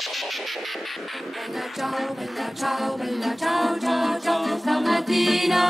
Bella ciao, bella ciao, bella ciao, ciao, ciao, stamattina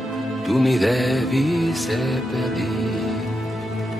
tu mi devi seppellire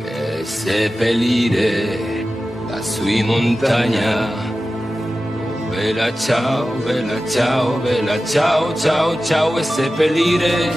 e seppellire la sui montagna. Oh, bella ciao, bella ciao, bella ciao, ciao, ciao e seppellire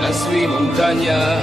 la sui montagna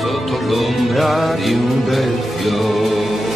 sotto l'ombra di un bel fiore.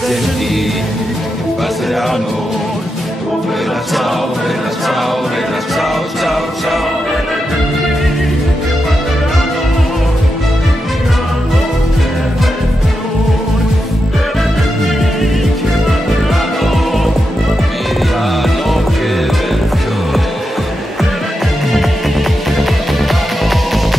Senti, passeranno, oh bella ciao, bella ciao.